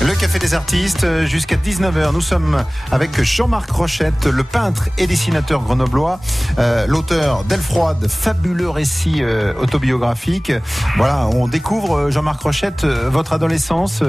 Le Café des Artistes, euh, jusqu'à 19h. Nous sommes avec Jean-Marc Rochette, le peintre et dessinateur grenoblois, euh, l'auteur d'Elfroide, fabuleux récit euh, autobiographique. Voilà, on découvre, euh, Jean-Marc Rochette, euh, votre adolescence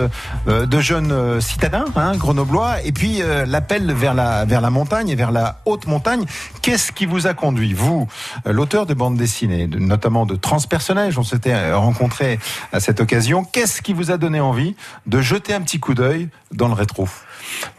euh, de jeune citadin, hein, grenoblois, et puis l'appel vers la, vers la montagne et vers la haute montagne. Qu'est-ce qui vous a conduit, vous, l'auteur de bande dessinée, de- notamment de Transpersonnage, on s'était rencontrés à cette occasion, qu'est-ce qui vous a donné envie de jeter un petit coup d'œil dans le rétro.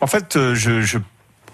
En fait, euh, je, je-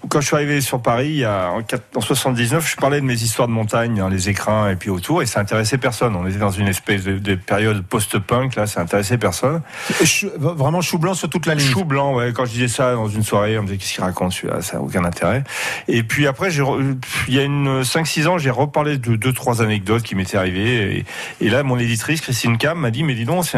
quand je suis arrivé sur Paris, a, en, quat- en 79, je parlais de mes histoires de montagne dans les écrins et puis autour, et ça intéressait personne. On était dans une espèce de, de période post-punk, là, ça intéressait personne. Chou- Vraiment chou blanc sur toute la ligne. Chou blanc, ouais. Quand je disais ça dans une soirée, on me disait qu'est-ce qu'il raconte celui-là, ça n'a aucun intérêt. Et puis après, il y a une 5-6 ans, j'ai reparlé de deux trois anecdotes qui m'étaient arrivées. Et, et là, mon éditrice, Christine Cam, m'a dit, mais dis donc, c'est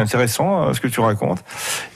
intéressant euh, ce que tu racontes.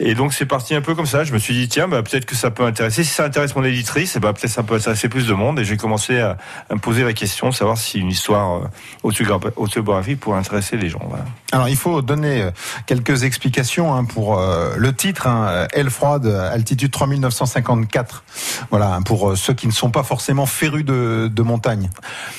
Et donc, c'est parti un peu comme ça. Je me suis dit, tiens, bah, peut-être que ça peut intéresser. Si ça intéresse mon éditrice, et bah, ça peut intéresser plus de monde. Et j'ai commencé à, à me poser la question de savoir si une histoire euh, autobiogra- autobiographique pourrait intéresser les gens. Voilà. Alors il faut donner euh, quelques explications hein, pour euh, le titre, hein, Aile froide, altitude 3954. Voilà, hein, pour euh, ceux qui ne sont pas forcément férus de, de montagne.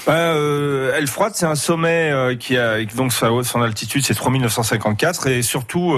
Bah, euh, Elfroide, c'est un sommet qui a donc sa, son altitude, c'est 3954 et surtout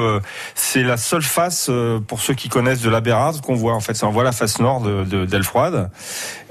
c'est la seule face pour ceux qui connaissent de la Bérarde qu'on voit en fait. On voit la face nord de, de, d'Elfroide.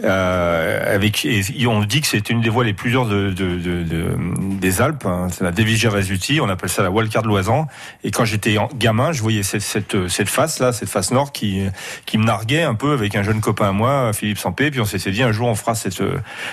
Euh, avec et on dit que c'est une des voies les plus dures de, de, de, de- des Alpes. hein. C'est la Dévigère Vesuti, on appelle ça la wildcard de Loisan. Et quand j'étais gamin, je voyais cette, cette, cette face là, cette face nord qui qui me narguait un peu avec un jeune copain à moi, Philippe Sampé. Puis on s'était dit un jour on fera cette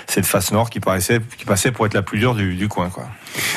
cette face nord qui paraissait qui passait pour être la plus dure du, du coin quoi.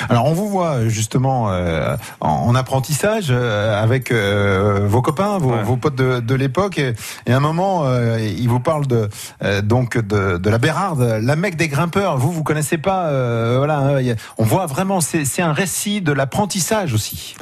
Alors on vous voit justement euh, en, en apprentissage euh, avec euh, vos copains, vos, Ouais. vos potes de, de l'époque, et, et à un moment euh, ils vous parlent de euh, donc de, la Bérarde, la mecque des grimpeurs. Vous vous connaissez pas, euh, voilà. hein, on voit vraiment, c'est un récit de l'apprentissage aussi.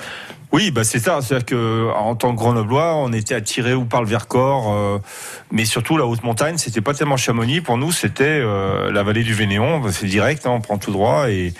Oui, bah c'est ça. C'est-à-dire que en tant que Grenoblois, on était attiré ou par le Vercors, euh, mais surtout la haute montagne. C'était pas tellement Chamonix pour nous, c'était euh, la vallée du Vénéon. C'est direct, hein, on prend tout droit et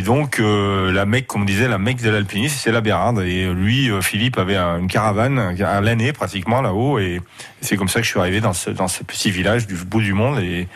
donc euh, la Mecque, comme on disait, la Mecque de l'alpinisme, c'est la Bérarde. Et lui, Philippe avait un- une caravane à l'année pratiquement là-haut, et c'est comme ça que je suis arrivé dans ce petit village du bout du monde et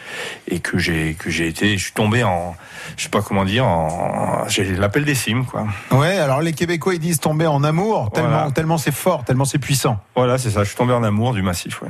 et que j'ai que j'ai été, je suis tombé en, je sais pas comment dire, en j'ai l'appel des cimes quoi. Ouais, alors les Québécois ils disent tomber en amour, tellement Voilà. tellement c'est fort, tellement c'est puissant. Voilà, c'est ça. Je suis tombé en amour du massif. Ouais.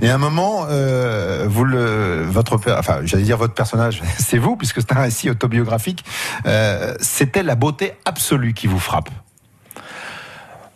Et à un moment, euh, vous le, votre, enfin, j'allais dire votre personnage, c'est vous, puisque c'est un récit autobiographique. Euh, C'était la beauté absolue qui vous frappe.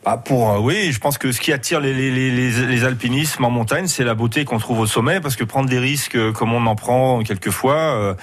Ah, pour euh, oui, je pense que ce qui attire les, les, les, les- les alpinismes en montagne, c'est la beauté qu'on trouve au sommet, parce que prendre des risques euh, comme on en prend quelquefois, euh,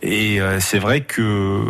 et euh, c'est vrai que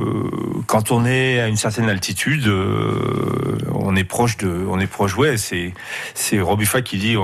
quand on est à une certaine altitude, on est proche de, on est proche. Ouais, c'est c'est Robuffa qui dit,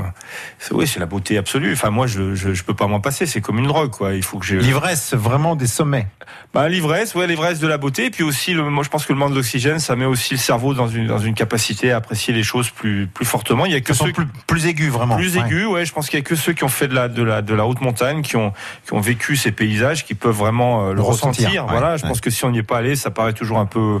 c'est- oui, c'est la beauté absolue. Enfin, moi, je, je je peux pas m'en passer. C'est comme une drogue, quoi. Il faut que je L'ivresse vraiment des sommets. bah, l'ivresse, ouais, l'ivresse de la beauté, et puis aussi, le, moi, je pense que le manque d'oxygène, ça met aussi le cerveau dans une dans une capacité à apprécier les choses plus plus fortement. Il y a que ceux plus, plus aigus vraiment. plus aigus, ouais. Je pense qu'il y a que ceux qui ont fait de la de la de la haute montagne, qui ont qui ont vécu ces paysages, qui peuvent vraiment euh, le, Le ressentir, ressentir. ouais, voilà. Je pense que si on n'y est pas allé, ça paraît toujours un peu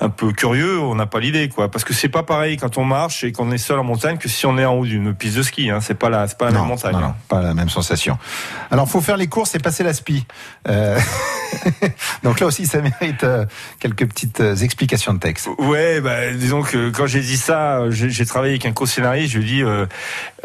un peu curieux. On n'a pas l'idée, quoi. Parce que c'est pas pareil quand on marche et qu'on est seul en montagne que si on est en haut d'une piste de ski. Hein. C'est pas la c'est pas la Non, même montagne. non, non, pas la même sensation. Alors, faut faire les courses et passer la spi. Euh, Donc là aussi, ça mérite euh, quelques petites euh, explications de texte. Ouais, bah, disons que quand j'ai dit ça, j'ai travaillé avec un co-scénariste, je lui ai dit euh,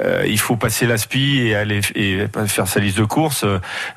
euh, il faut passer l'aspi et aller faire sa liste de courses.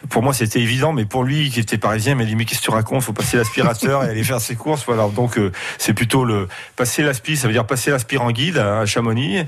Pour moi, c'était évident, mais pour lui qui était parisien, il m'a dit mais qu'est-ce que tu racontes? Faut passer l'aspirateur et aller faire ses courses. Voilà, donc euh, c'est plutôt le passer l'aspi, ça veut dire passer l'aspirant guide à, Chamonix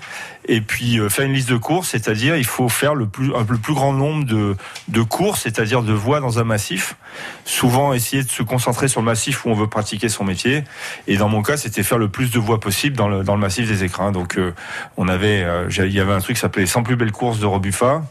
et puis euh, faire une liste de courses, c'est-à-dire il faut faire le plus le plus grand nombre de de courses, c'est-à-dire de voies dans un massif. Souvent essayer de se concentrer sur le massif où on veut pratiquer son métier. Et dans mon cas, c'était faire le plus de voies possible dans le, dans massif des écrins. Donc, euh, on avait, euh, il y avait un truc qui s'appelait les 100 plus belles courses de Robuffa.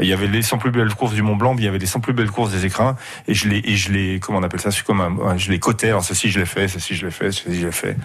Il y avait les 100 plus belles courses du Mont Blanc, puis il y avait les 100 plus belles courses des écrins. Et je les, et je les, comment on appelle ça? C'est comme un, je les cotais. Alors, ceci, je l'ai fait, ceci, je l'ai fait, ceci, je l'ai fait.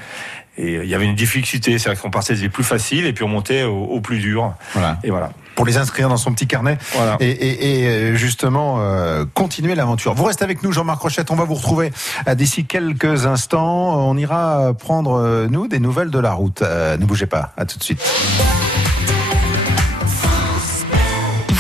Et euh, il y avait une difficulté. C'est-à-dire qu'on partait des plus faciles et puis on montait au, au plus dur. Voilà. Et voilà. Pour les inscrire dans son petit carnet Voilà. et, et- et, euh, justement euh, continuer l'aventure. Vous restez avec nous, Jean-Marc Rochette. On va vous retrouver d'ici quelques instants. On ira prendre, nous, des nouvelles de la route. Euh, ne bougez pas. À tout de suite.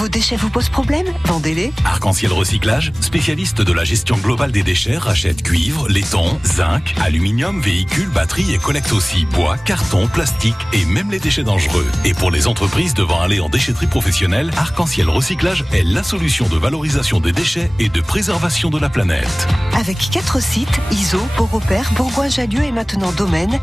Vos déchets vous posent problème Vendez-les. Arc-en-ciel Recyclage, spécialiste de la gestion globale des déchets, rachète cuivre, laiton, zinc, aluminium, véhicules, batteries et collecte aussi bois, carton, plastique et même les déchets dangereux. Et pour les entreprises devant aller en déchetterie professionnelle, Arc-en-ciel Recyclage est la solution de valorisation des déchets et de préservation de la planète. Avec quatre sites, ISO, Beaurepaire, Bourgoin-Jallieu et maintenant Domaine,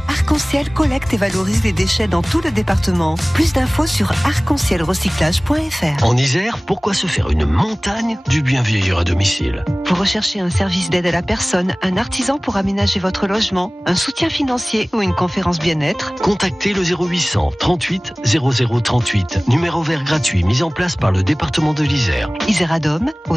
Arc-en-ciel collecte et valorise les déchets dans tout le département. Plus d'infos sur arc-en-cielrecyclage.fr. Isère, pourquoi se faire une montagne du bien vieillir à domicile Vous recherchez un service d'aide à la personne, un artisan pour aménager votre logement, un soutien financier ou une conférence bien-être Contactez le 0800 38 00 38, numéro vert gratuit mis en place par le département de l'Isère. Iseradom au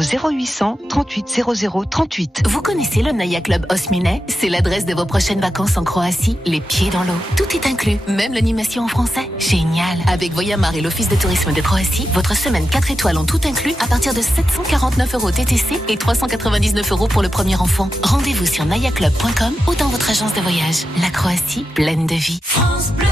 0800 38 00 38. Vous connaissez le Naya Club Osminet C'est l'adresse de vos prochaines vacances en Croatie, les pieds dans l'eau. Tout est inclus, même l'animation en français. Génial Avec Voyamar et l'Office de tourisme de Croatie, votre semaine 4 étoiles en tout inclus à partir de 749 euros TTC et 399 euros pour le premier enfant. Rendez-vous sur nayaclub.com ou dans votre agence de voyage. La Croatie, pleine de vie. France Bleu.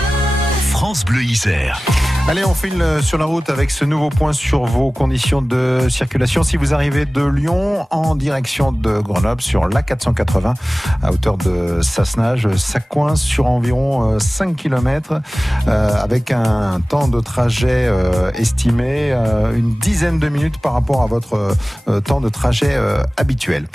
France Bleu Isère. Allez, on file sur la route avec ce nouveau point sur vos conditions de circulation. Si vous arrivez de Lyon en direction de Grenoble sur la 480 à hauteur de Sassenage, ça coince sur environ 5 euh, km euh, avec un temps de trajet euh, estimé euh, une dizaine de minutes par rapport à votre euh, temps de trajet euh, habituel.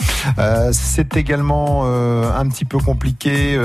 C'est également un petit peu compliqué,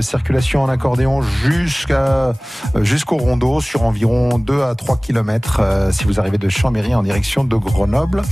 circulation en accordéon jusqu'à jusqu'au rondeau sur environ 2 à 3 km si vous arrivez de Chambéry en direction de Grenoble.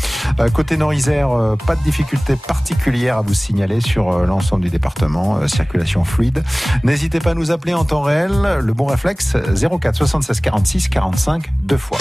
Euh, côté Nord-Isère, euh, pas de difficulté particulière à vous signaler sur euh, l'ensemble du département, circulation fluide. N'hésitez pas à nous appeler en temps réel, le bon réflexe 04 76 46 45 deux fois.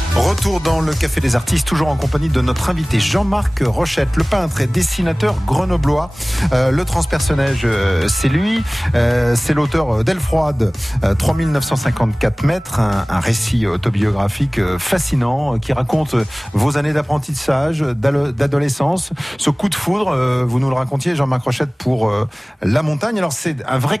Retour dans le Café des Artistes, toujours en compagnie de notre invité Jean-Marc Rochette, le peintre et dessinateur grenoblois. Euh, le transpersonnage, euh, c'est lui. Euh, c'est l'auteur d'Elfroide, 3954 mètres, un, un, récit autobiographique fascinant qui raconte vos années d'apprentissage, d'adolescence, ce coup de foudre. vous nous le racontiez, Jean-Marc Rochette, pour La Montagne. Alors c'est un vrai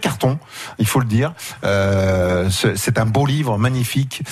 carton, il faut le dire. c'est un beau livre, magnifique.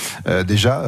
déjà,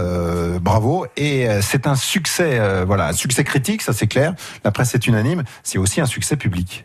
bravo et euh, c'est un succès, euh, voilà, succès critique, ça c'est clair. La presse est unanime. C'est aussi un succès public.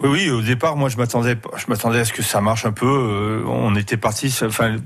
Oui, oui. Au départ, moi, je m'attendais, je m'attendais à ce que ça marche un peu. Euh, on était parti, enfin,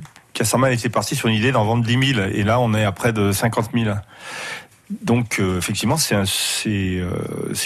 était parti sur une idée d'en vendre 10 000, et là, on est à près de 50 000. Donc euh, effectivement, c'est euh,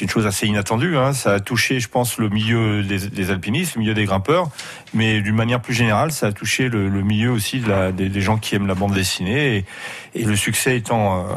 une chose assez inattendue. Hein. Ça a touché, je pense, le milieu des, des, alpinistes, le milieu des grimpeurs, mais d'une manière plus générale, ça a touché le, le milieu aussi de la, des, des, gens qui aiment la bande dessinée. Et, et le succès étant euh,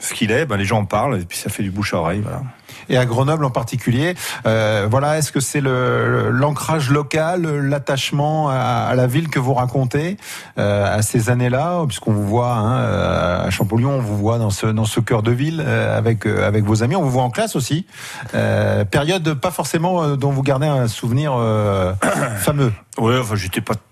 ce qu'il est, ben, les gens en parlent et puis ça fait du bouche à oreille. Voilà et à Grenoble en particulier. Euh, voilà, est-ce que c'est l'ancrage local, l'attachement à, la ville que vous racontez euh, à ces années-là, puisqu'on vous voit hein, euh, à Champollion, on vous voit dans ce dans ce cœur de ville avec avec vos amis, on vous voit en classe aussi. Euh, période pas forcément dont vous gardez un souvenir fameux. Oui, enfin, j'étais pas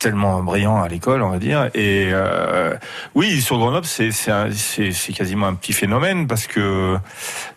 tellement brillant à l'école, on va dire. Et euh, oui, sur Grenoble, c'est c'est quasiment un petit phénomène parce que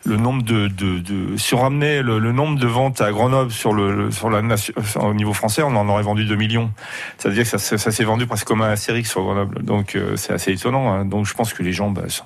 le nombre de, de, de si on ramenait le, nombre de ventes à Grenoble sur le sur la au niveau français, on en aurait vendu 2 millions. C'est-à-dire que ça, ça, s'est vendu presque comme un Astérix sur Grenoble. Donc euh, c'est assez étonnant. Hein. Donc je pense que les gens bah, se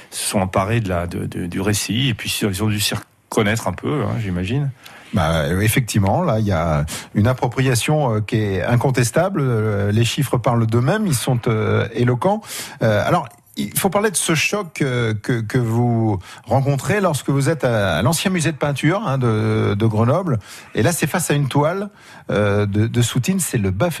sont emparés de la du récit et puis ils ont dû s'y reconnaître un peu, hein, j'imagine. Bah, effectivement, là, il y a une appropriation euh, qui est incontestable. Euh, les chiffres parlent d'eux-mêmes, ils sont euh, éloquents. alors, il faut parler de ce choc que, que, vous rencontrez lorsque vous êtes à, l'ancien musée de peinture hein, de, de, Grenoble. Et là, c'est face à une toile de, de Soutine, c'est le bœuf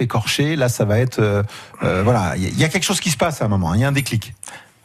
écorché. Là, ça va être... voilà, il y a quelque chose qui se passe à un moment, il y a un déclic.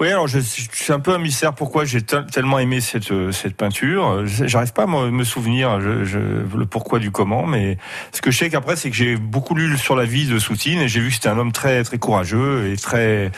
Oui, alors je, je, suis un peu un mystère pourquoi j'ai tellement aimé cette, euh, cette peinture? J'arrive pas à me, souvenir je, je, le pourquoi du comment, mais ce que je sais qu'après, c'est que j'ai beaucoup lu sur la vie de Soutine et j'ai vu que c'était un homme très très courageux et très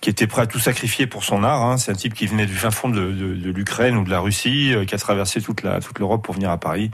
qui était prêt à tout sacrifier pour son art. Hein. C'est un type qui venait du fin fond de, de, de l'Ukraine ou de la Russie, euh, qui a traversé toute la toute l'Europe pour venir à Paris,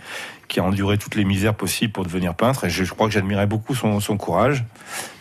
qui a enduré toutes les misères possibles pour devenir peintre. Et je, je crois que j'admirais beaucoup son, son courage.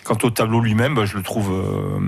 Quant au tableau lui-même, bah, je le trouve euh,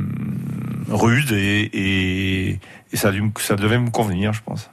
rude et, et, et ça, ça devait me convenir, je pense.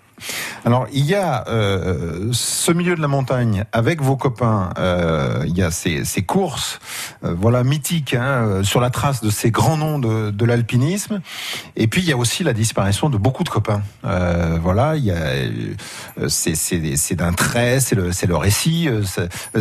Alors, il y a euh, ce milieu de la montagne avec vos copains. Euh, il y a ces, ces courses, euh, voilà, mythiques, hein, sur la trace de ces grands noms de, de l'alpinisme. Et puis, il y a aussi la disparition de beaucoup de copains. Voilà, il y a, c'est, c'est, c'est d'un trait, c'est le, c'est le récit,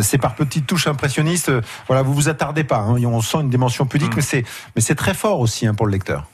c'est, par petites touches impressionnistes. Voilà, vous vous attardez pas. Hein, on sent une dimension pudique, Mm. mais c'est, mais c'est très fort aussi hein, pour le lecteur.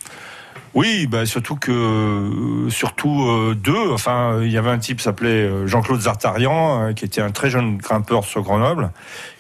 Oui, bah surtout que euh, surtout euh, deux. Enfin, il y avait un type s'appelait euh, Jean-Claude Zartarian, qui était un très jeune grimpeur sur Grenoble,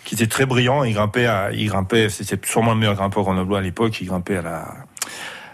qui était très brillant. Il grimpait, il grimpait. C'était sûrement le meilleur grimpeur grenoblois à l'époque. Il grimpait à la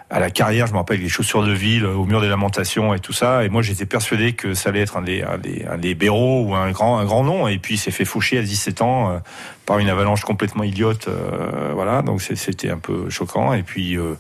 à la carrière, je me rappelle, les chaussures de ville, au mur des lamentations et tout ça. Et moi, j'étais persuadé que ça allait être un des, un des, un des ou un grand, un grand nom. Et puis, il s'est fait faucher à 17 ans par une avalanche complètement idiote. euh, voilà, donc c'était un peu choquant. Et puis, euh,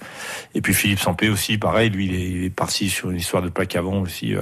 et puis Philippe Sampé aussi, pareil. Lui, il est, il est parti sur une histoire de plaque avant aussi, euh,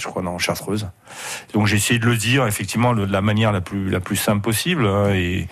je crois, dans Chartreuse. Donc, j'ai essayé de le dire, effectivement, de la manière la plus, la plus simple possible. hein, et,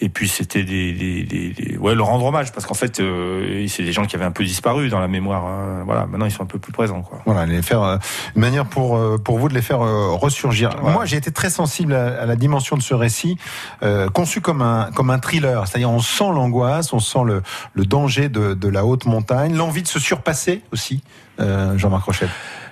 et puis, c'était des, des, des, des- ouais, le rendre hommage, parce qu'en fait, euh, c'est des gens qui avaient un peu disparu dans la mémoire. hein. Voilà, maintenant, ils sont un peu plus présents, quoi. Voilà, les faire euh, une manière pour euh, pour vous de les faire euh, ressurgir. Voilà. Moi, j'ai été très sensible à, à la dimension de ce récit, euh, conçu comme un comme un thriller. C'est-à-dire, on sent l'angoisse, on sent le le danger de de la haute montagne, l'envie de se surpasser aussi. Euh, Jean-Marc Rochette.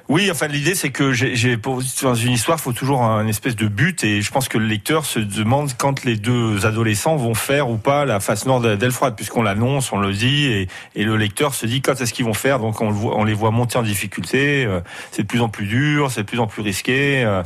Oui, enfin l'idée c'est que j'ai, dans une histoire, faut toujours un espèce de but et je pense que le lecteur se demande quand les deux adolescents vont faire ou pas la face nord d'Elfrade puisqu'on l'annonce, on le dit et, et le lecteur se dit quand est-ce qu'ils vont faire? Donc on, les voit monter en difficulté, euh, c'est de plus en plus dur, c'est de plus en plus risqué euh,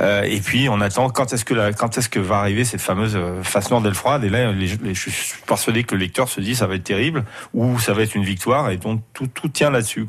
euh, et puis on attend quand est-ce que est-ce que va arriver cette fameuse face nord d'Elfrade et là je suis persuadé que le lecteur se dit ça va être terrible ou ça va être une victoire et donc tout, tout tient là-dessus.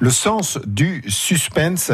Le sens du suspense,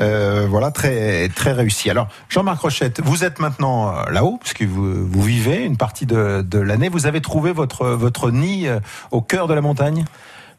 euh, voilà, très très réussi. Alors, Jean-Marc Rochette, vous êtes maintenant euh, là-haut, puisque vous, vous vivez une partie de, de l'année. Vous avez trouvé votre votre nid euh, au cœur de la montagne?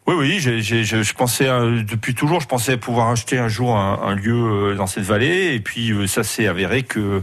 Oui, oui, j'ai, j'ai- je, je pensais euh, depuis toujours, je pensais pouvoir acheter un jour un, un lieu euh, dans cette vallée, et puis euh, ça s'est avéré que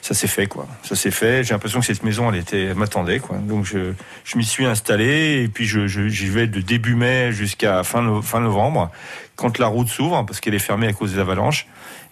ça s'est fait, quoi. Ça s'est fait. J'ai l'impression que cette maison, elle était, m'attendait, quoi. Donc je, je m'y suis installé, et puis je, j'y vais de début mai jusqu'à fin, fin novembre, quand la route s'ouvre, parce qu'elle est fermée à cause des avalanches.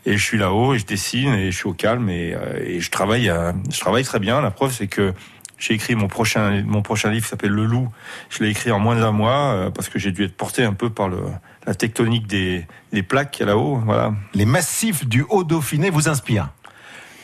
Et je suis là-haut, et je dessine, et je suis au calme, et, et je travaille, je travaille très bien. La preuve, c'est que j'ai écrit mon prochain, mon prochain livre qui s'appelle Le Loup. Je l'ai écrit en moins d'un mois euh, parce que j'ai dû être porté un peu par le, la tectonique des, des plaques là-haut. Voilà. Les massifs du Haut-Dauphiné vous inspirent.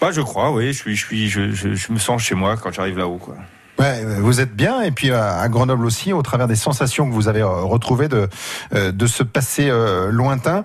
Bah, je crois, oui. Je suis, je suis, je, je, je me sens chez moi quand j'arrive là-haut, quoi. Ouais, euh, vous êtes bien et puis euh, à Grenoble aussi, au travers des sensations que vous avez retrouvées de de ce passé lointain.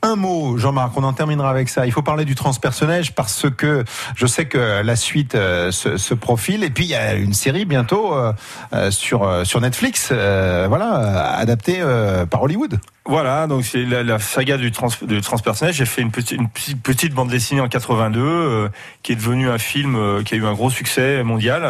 Un mot, Jean-Marc, on en terminera avec ça. Il faut parler du transpersonnage parce que je sais que la suite euh, se, profile et puis il y a une série bientôt euh, euh, sur sur Netflix, voilà, adaptée par Hollywood. Voilà, donc c'est la, la saga du, trans, transpersonnage. J'ai fait une petite, bande dessinée en 82 euh, qui est devenue un film qui a eu un gros succès mondial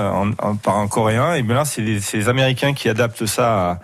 par un Coréen. Et bien là, c'est les, Américains qui adaptent ça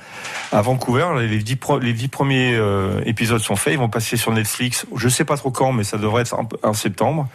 à, Vancouver. Les dix, les dix premiers épisodes sont faits. Ils vont passer sur Netflix. Je sais pas trop quand, mais ça devrait être en, septembre.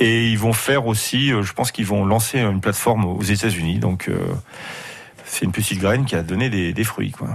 Et ils vont faire aussi, euh, je pense qu'ils vont lancer une plateforme aux États-Unis. Donc euh, c'est une petite graine qui a donné des, des fruits, quoi.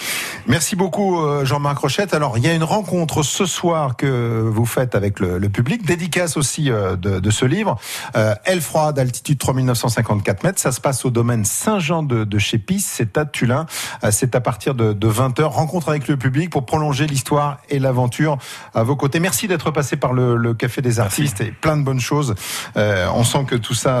Merci beaucoup euh, Jean-Marc Rochette. Alors il y a une rencontre ce soir que vous faites avec le, le public, dédicace aussi euh, de, de ce livre. Euh, Aile froide, altitude 3954 mètres. Ça se passe au domaine Saint-Jean de, de Chépis, c'est à Tulin. Euh, C'est à partir de, de 20h. Rencontre avec le public pour prolonger l'histoire et l'aventure à vos côtés. Merci d'être passé par le, le Café des Artistes et plein de bonnes choses. Euh, on sent que tout ça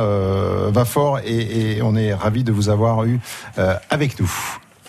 euh, va fort et, et on est ravis de vous avoir eu euh, avec nous.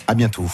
À bientôt.